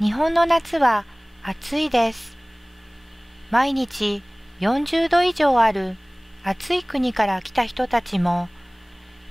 日本の夏は暑いです。毎日40度以上ある暑い国から来た人たちも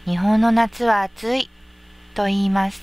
日本の夏は暑いと言います。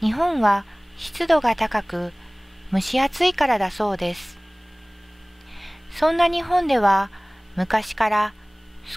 日本は湿度が高く蒸し暑いからだそうです。そんな日本では昔から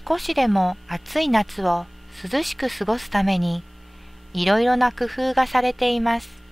少しでも暑い夏を涼しく過ごすためにいろいろな工夫がされています。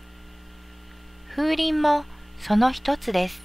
風鈴もその一つです。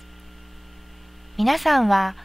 皆さんは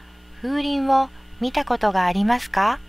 風鈴を見たことがありますか？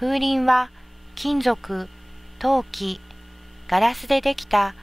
風鈴は金属、陶器、ガラスでできた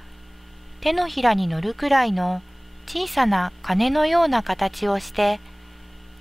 手のひらに乗るくらいの小さな鐘のような形をして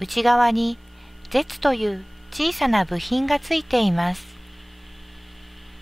内側に絶という小さな部品がついています。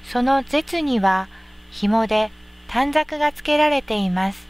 その絶には紐で短冊がつけられています。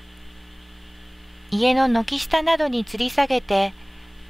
家の軒下などに吊り下げて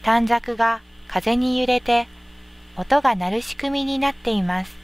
短冊が風に揺れて音が鳴る仕組みになっています。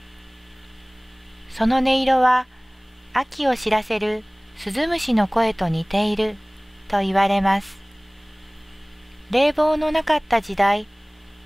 その音色は秋を知らせるスズムシの声と似ていると言われます。冷房のなかった時代、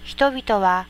人々は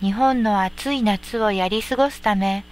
日本の暑い夏をやり過ごすため、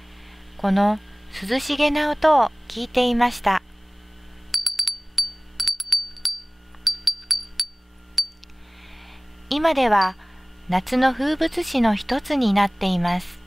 この涼しげな音を聞いていました。今では夏の風物詩の一つになっています。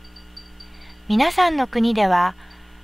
皆さんの国では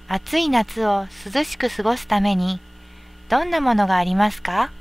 暑い夏を涼しく過ごすためにどんなものがありますか？